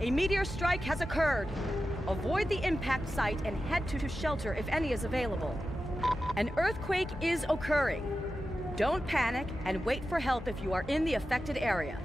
A meteor strike has occurred. Avoid the impact site and head to shelter if any is available. An earthquake is occurring. Don't panic and wait for help if you are in the affected area.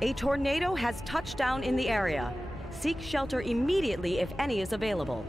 A tornado has touched down in the area. Seek shelter immediately if any is available.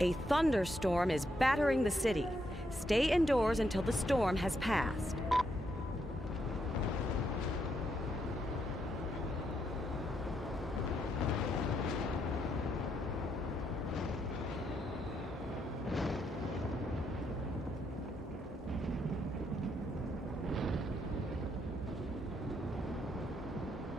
A thunderstorm is battering the city. Stay indoors until the storm has passed.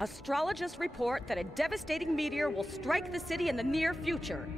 Astrologists report that a devastating meteor will strike the city in the near future.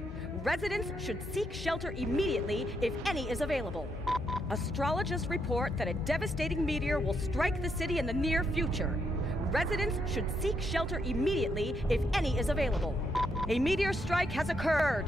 Residents should seek shelter immediately if any is available. Astrologists report that a devastating meteor will strike the city in the near future. Residents should seek shelter immediately if any is available. A meteor strike has occurred.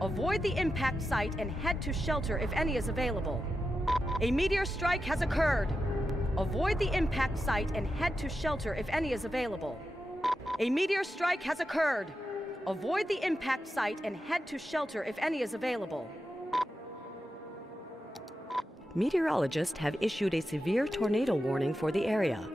Avoid the impact site and head to shelter if any is available. A meteor strike has occurred. Avoid the impact site and head to shelter if any is available. A meteor strike has occurred. Avoid the impact site and head to shelter if any is available. Meteorologists have issued a severe tornado warning for the area.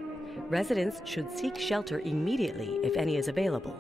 Residents should seek shelter immediately if any is available.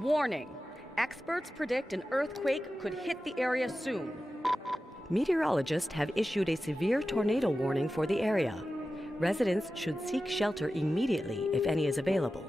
Warning! Experts predict an earthquake could hit the area soon. Meteorologists have issued a severe tornado warning for the area. Residents should seek shelter immediately if any is available.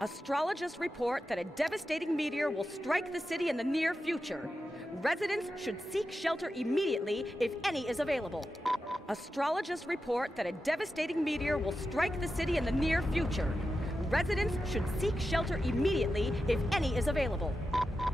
Astrologists report that a devastating meteor will strike the city in the near future. Residents should seek shelter immediately if any is available. Astrologists report that a devastating meteor will strike the city in the near future. Residents should seek shelter immediately if any is available.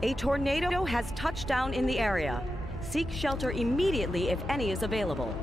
A tornado has touched down in the area. Seek shelter immediately if any is available.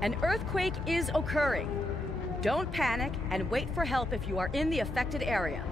An earthquake is occurring. Don't panic and wait for help if you are in the affected area.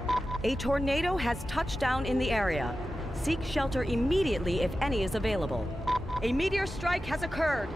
A tornado has touched down in the area. Seek shelter immediately if any is available. A meteor strike has occurred.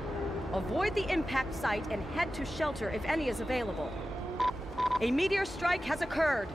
Avoid the impact site and head to shelter if any is available. A meteor strike has occurred.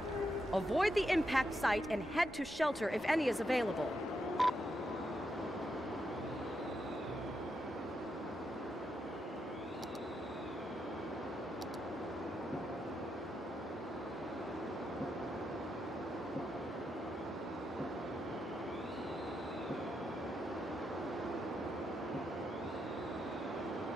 Avoid the impact site and head to shelter if any is available.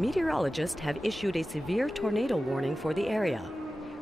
Meteorologists have issued a severe tornado warning for the area.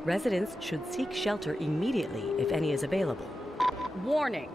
Residents should seek shelter immediately if any is available. Warning!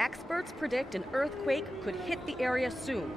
Experts predict an earthquake could hit the area soon.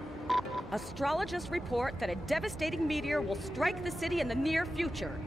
Astrologists report that a devastating meteor will strike the city in the near future.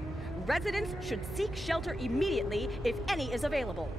Residents should seek shelter immediately if any is available.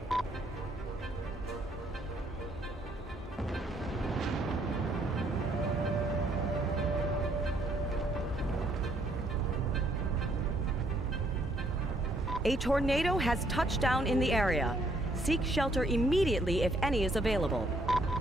A tornado has touched down in the area. Seek shelter immediately if any is available.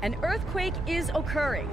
An earthquake is occurring.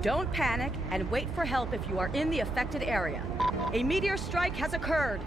Don't panic and wait for help if you are in the affected area. A meteor strike has occurred.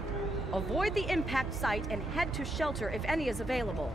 Avoid the impact site and head to shelter if any is available.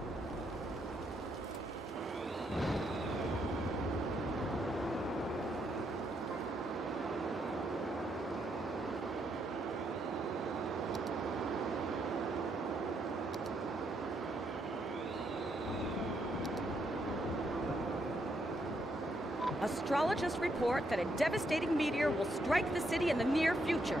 Astrologists report that a devastating meteor will strike the city in the near future.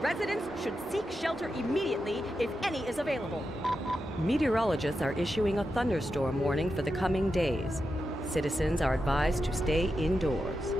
Residents should seek shelter immediately if any is available. Meteorologists are issuing a thunderstorm warning for the coming days. Citizens are advised to stay indoors.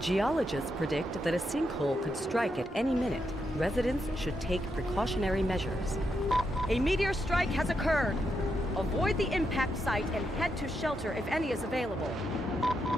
Geologists predict that a sinkhole could strike at any minute. Residents should take precautionary measures. A meteor strike has occurred. Avoid the impact site and head to shelter if any is available.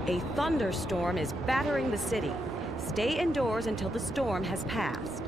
A thunderstorm is battering the city. Stay indoors until the storm has passed.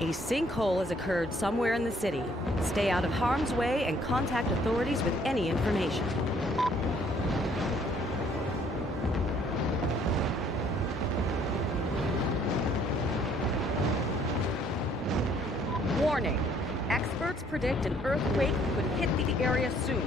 A sinkhole has occurred somewhere in the city. Stay out of harm's way and contact authorities with any information. Warning. Experts predict an earthquake could hit the area soon.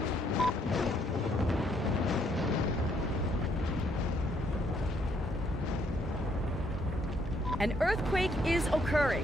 An earthquake is occurring.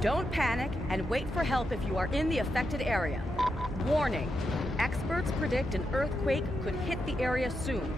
Don't panic and wait for help if you are in the affected area. Warning. Experts predict an earthquake could hit the area soon.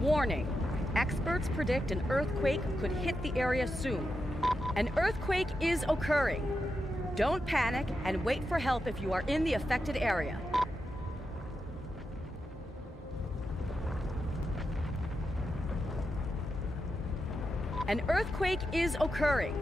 Warning. Experts predict an earthquake could hit the area soon. An earthquake is occurring. Don't panic and wait for help if you are in the affected area. An earthquake is occurring.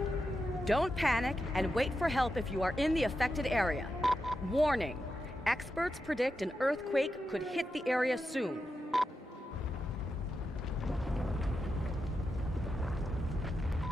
Don't panic and wait for help if you are in the affected area. Warning. Experts predict an earthquake could hit the area soon.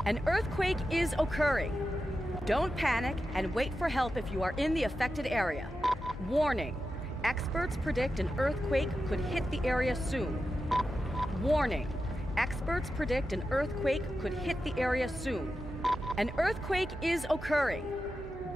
An earthquake is occurring. Don't panic and wait for help if you are in the affected area. Warning. Experts predict an earthquake could hit the area soon. Warning. Experts predict an earthquake could hit the area soon. An earthquake is occurring.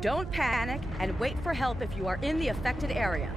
Don't panic and wait for help if you are in the affected area.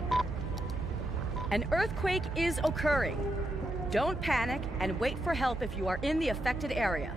An earthquake is occurring. Don't panic and wait for help if you are in the affected area.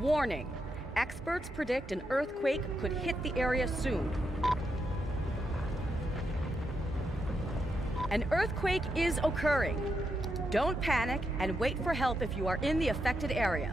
Warning. Experts predict an earthquake could hit the area soon. An earthquake is occurring. Don't panic and wait for help if you are in the affected area.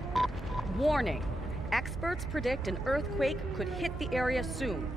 Warning. Experts predict an earthquake could hit the area soon.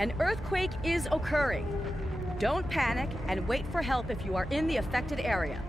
An earthquake is occurring. Don't panic and wait for help if you are in the affected area.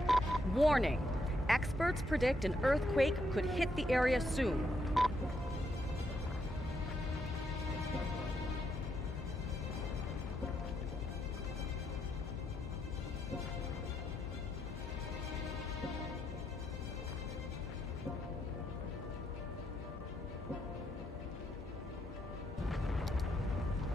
Warning. Experts predict an earthquake could hit the area soon.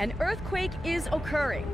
An earthquake is occurring.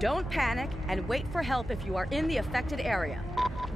Don't panic and wait for help if you are in the affected area.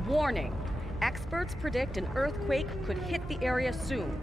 Warning experts predict an earthquake could hit the area soon.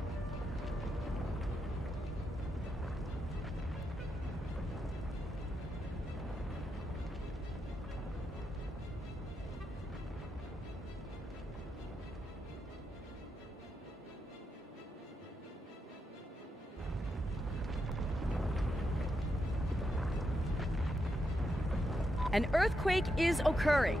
An earthquake is occurring.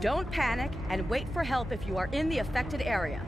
Don't panic and wait for help if you are in the affected area.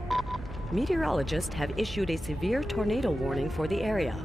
Meteorologists have issued a severe tornado warning for the area.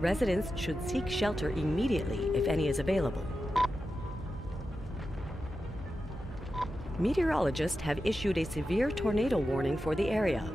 Residents should seek shelter immediately if any is available. Meteorologists have issued a severe tornado warning for the area.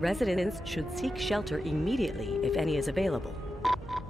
Residents should seek shelter immediately if any is available.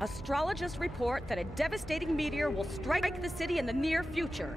Astrologists report that a devastating meteor will strike the city in the near future.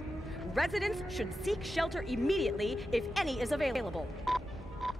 Residents should seek shelter immediately if any is available.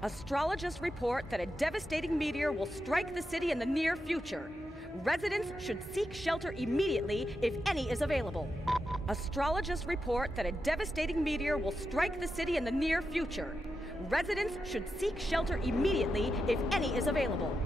Astrologists report that a devastating meteor will strike the city in the near future. Residents should seek shelter immediately if any is available. Astrologists report that a devastating meteor will strike the city in the near future. Residents should seek shelter immediately if any is available.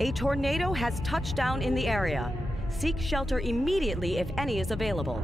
A tornado has touched down in the area. Seek shelter immediately if any is available.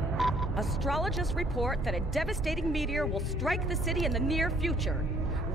Astrologists report that a devastating meteor will strike the city in the near future.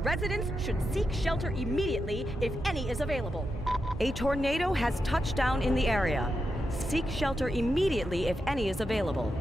Residents should seek shelter immediately if any is available. A tornado has touched down in the area. Seek shelter immediately if any is available.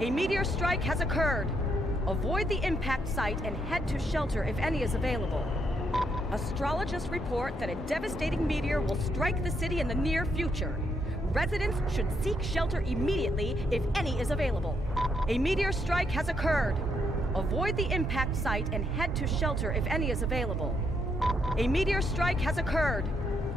A meteor strike has occurred. Avoid the impact site and head to shelter if any is available. Astrologists report that a devastating meteor will strike the city in the near future. Residents should seek shelter immediately if any is available. A meteor strike has occurred. Avoid the impact site and head to shelter if any is available. A meteor strike has occurred.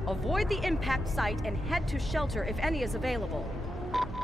Avoid the impact site and head to shelter if any is available.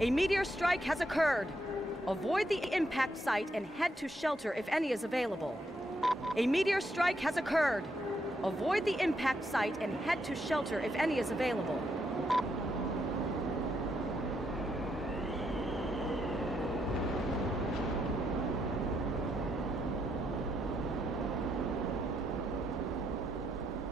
A meteor strike has occurred. Avoid the impact site and head to shelter if any is available. A meteor strike has occurred. Avoid the impact site and head to shelter if any is available.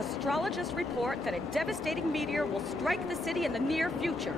Astrologists report that a devastating meteor will strike the city in the near future.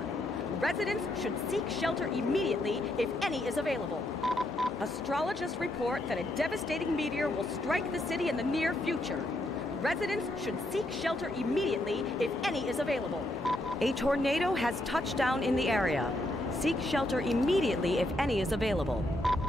Residents should seek shelter immediately if any is available. Astrologists report that a devastating meteor will strike the city in the near future. Residents should seek shelter immediately if any is available. A tornado has touched down in the area. Seek shelter immediately if any is available.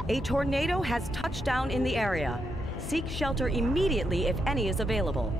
A tornado has touched down in the area. Seek shelter immediately if any is available.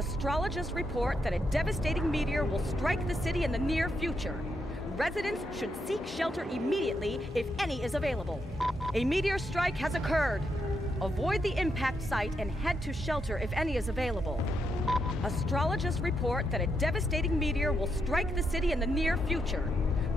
Astrologists report that a devastating meteor will strike the city in the near future. Residents should seek shelter immediately if any is available. A meteor strike has occurred. Avoid the impact site and head to shelter if any is available. Astrologists report that a devastating meteor will strike the city in the near future.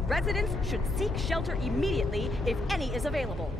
Residents should seek shelter immediately if any is available.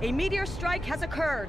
A meteor strike has occurred.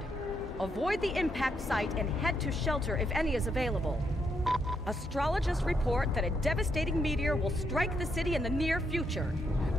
Avoid the impact site and head to shelter if any is available. Astrologists report that a devastating meteor will strike the city in the near future.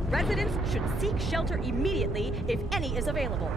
Residents should seek shelter immediately if any is available.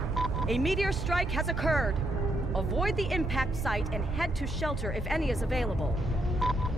A meteor strike has occurred. Avoid the impact site and head to shelter if any is available.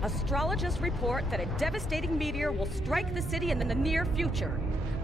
Astrologists report that a devastating meteor will strike the city in the near future.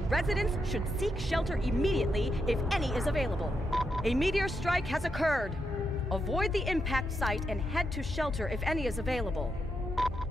Residents should seek shelter immediately if any is available. A meteor strike has occurred. Avoid the impact site and head to shelter if any is available.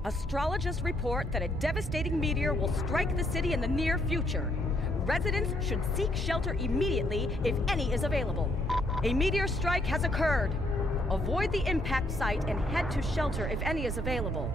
Astrologists report that a devastating meteor will strike the city in the near future. Residents should seek shelter immediately if any is available. A meteor strike has occurred. Avoid the impact site and head to shelter if any is available.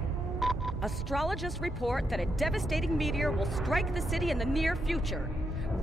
Astrologists report that a devastating meteor will strike the city in the near future.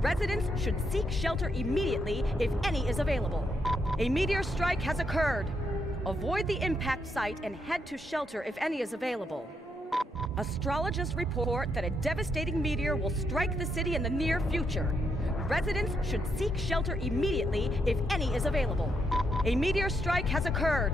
Residents should seek shelter immediately if any is available. A meteor strike has occurred. Avoid the impact site and head to shelter if any is available. Astrologists report that a devastating meteor will strike the city in the near future. Residents should seek shelter immediately if any is available. A meteor strike has occurred.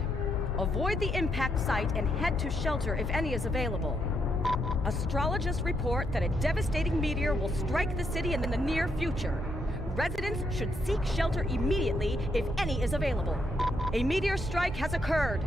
Avoid the impact site and head to shelter if any is available. Astrologists report that a devastating meteor will strike the city in the near future. Residents should seek shelter immediately if any is available. A meteor strike has occurred.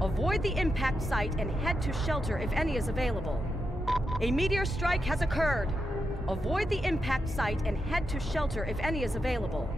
Avoid the impact site and head to shelter if any is available. A meteor strike has occurred. Avoid the impact site and head to shelter if any is available.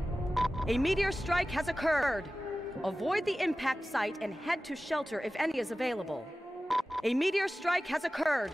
A meteor strike has occurred. Avoid the impact site and head to shelter if any is available. A meteor strike has occurred.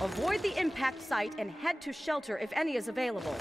Avoid the impact site and head to shelter if any is available.